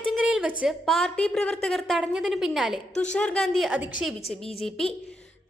നെയ്യാറ്റിങ്കരയിൽ വെച്ച് പാർട്ടി പ്രവർത്തകർ തടഞ്ഞതിനു പിന്നാലെ തുഷാർ ഗാന്ധിയെ അധിക്ഷേപിച്ച് B J P.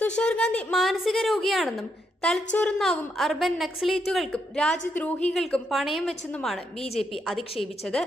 Tushar Gandhi മാനസിക രോഗിയാണെന്നും തലച്ചോറുന്നാവും അർബൻ നക്സലേറ്റുകൾക്കും രാജ്യദ്രോഹികൾക്കും പണയം വെച്ചെന്നുമാണ് ബി ജെ പി അധിക്ഷേപിച്ചത്.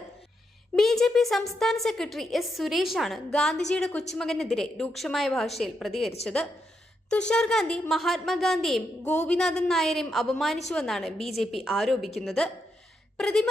ബി ജെ പി സംസ്ഥാന സെക്രട്ടറി എസ് സുരേഷാണ് ഗാന്ധിജിയുടെ കൊച്ചുമകനെതിരെ രൂക്ഷമായ ഭാഷയിൽ പ്രതികരിച്ചത്. തുഷാർ ഗാന്ധി മഹാത്മാഗാന്ധിയെയും ഗോപിനാഥൻ നായരെയും അപമാനിച്ചുവെന്നാണ് ബി ആരോപിക്കുന്നത്. പ്രതിമ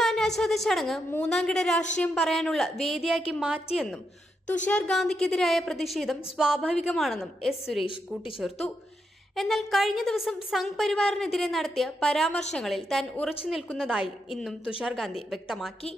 ചടങ്ങ് മൂന്നാംകിട രാഷ്ട്രീയം പറയാനുള്ള വേദിയാക്കി മാറ്റിയെന്നും തുഷാർ ഗാന്ധിക്കെതിരായ പ്രതിഷേധം സ്വാഭാവികമാണെന്നും എസ് സുരേഷ് കൂട്ടിച്ചേർത്തു. എന്നാൽ കഴിഞ്ഞ ദിവസം സംഘ് പരിവാറിനെതിരെ നടത്തിയ പരാമർശങ്ങളിൽ താൻ ഉറച്ചു നിൽക്കുന്നതായി ഇന്നും തുഷാർ ഗാന്ധി വ്യക്തമാക്കി.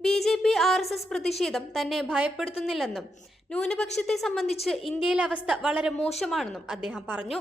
B J P R S S പ്രതിഷേധം തന്നെ ഭയപ്പെടുത്തുന്നില്ലെന്നും ന്യൂനപക്ഷത്തെ സംബന്ധിച്ച് ഇന്ത്യയിലെ അവസ്ഥ വളരെ മോശമാണെന്നും അദ്ദേഹം പറഞ്ഞു.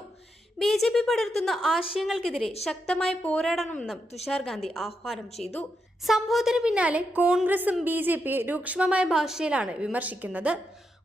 ബി ജെ പി പടർത്തുന്ന ആശയങ്ങൾക്കെതിരെ ശക്തമായി പോരാടണമെന്നും തുഷാർ ഗാന്ധി ആഹ്വാനം ചെയ്തു. സംഭവത്തിന് പിന്നാലെ കോൺഗ്രസും ബി ജെ പി രൂക്ഷമായ ഭാഷയിലാണ് വിമർശിക്കുന്നത്.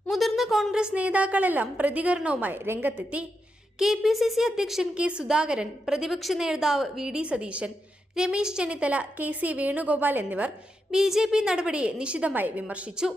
മുതിർന്ന കോൺഗ്രസ് നേതാക്കളെല്ലാം പ്രതികരണവുമായി രംഗത്തെത്തി. കെ പി സി സി അധ്യക്ഷൻ കെ സുധാകരൻ പ്രതിപക്ഷ നേതാവ് V D Satheesan Ramesh Chennithala K C Venugopal എന്നിവർ ബി ജെ പി നടപടിയെ നിശിതമായി വിമർശിച്ചു.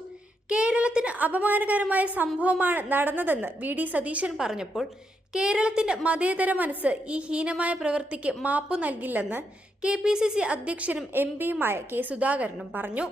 കേരളത്തിന് അപമാനകരമായ സംഭവമാണ് നടന്നതെന്ന് വി ഡി സതീശൻ പറഞ്ഞപ്പോൾ കേരളത്തിന്റെ മതേതര മനസ്സ് ഈ ഹീനമായ പ്രവൃത്തിക്ക് മാപ്പു നൽകില്ലെന്ന് കെ പി സി സി അധ്യക്ഷനും എം പിയുമായ കെ സുധാകരനും പറഞ്ഞു.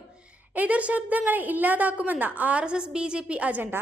എതിർ ശബ്ദങ്ങളെ ഇല്ലാതാക്കുമെന്ന R S S B J P agenda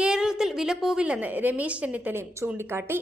കേരളത്തിൽ വിലപ്പോവില്ലെന്ന് രമേശ് ചെന്നിത്തലയും ചൂണ്ടിക്കാട്ടി.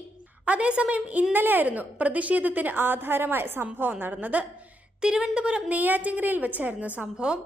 അതേസമയം ഇന്നലെയായിരുന്നു പ്രതിഷേധത്തിന് ആധാരമായ സംഭവം നടന്നത്. തിരുവനന്തപുരം നെയ്യാറ്റിങ്കരയിൽ വെച്ചായിരുന്നു സംഭവം.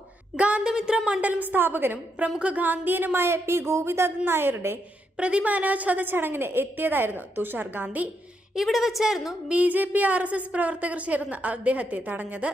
ഗാന്ധിമിത്ര മണ്ഡലം സ്ഥാപകനും പ്രമുഖ ഗാന്ധിയനുമായ പി ഗോപിനാഥൻ നായരുടെ പ്രതിമ അനാച്ഛാദ ചടങ്ങിന് എത്തിയതായിരുന്നു തുഷാർ ഗാന്ധി. ഇവിടെ വെച്ചായിരുന്നു B J P R S S പ്രവർത്തകർ ചേർന്ന് അദ്ദേഹത്തെ തടഞ്ഞത്.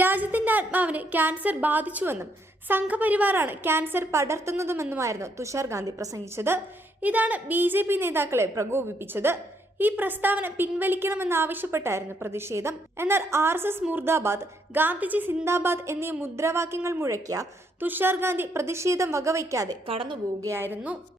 രാജ്യത്തിന്റെ ആത്മാവിനെ ക്യാൻസർ ബാധിച്ചുവെന്നും സംഘപരിവാറാണ് ക്യാൻസർ പടർത്തുന്നതുമെന്നുമായിരുന്നു തുഷാർ ഗാന്ധി പ്രസംഗിച്ചത്. ഇതാണ് ബി ജെ പി നേതാക്കളെ പ്രകോപിപ്പിച്ചത്. ഈ പ്രസ്താവന പിൻവലിക്കണമെന്നാവശ്യപ്പെട്ടായിരുന്നു പ്രതിഷേധം. എന്നാൽ ആർ എസ് എസ് മുർദാബാദ് ഗാന്ധിജി സിന്ദാബാദ് എന്നീ മുദ്രാവാക്യങ്ങൾ മുഴക്കിയ തുഷാർ ഗാന്ധി പ്രതിഷേധം വകവയ്ക്കാതെ കടന്നുപോവുകയായിരുന്നു.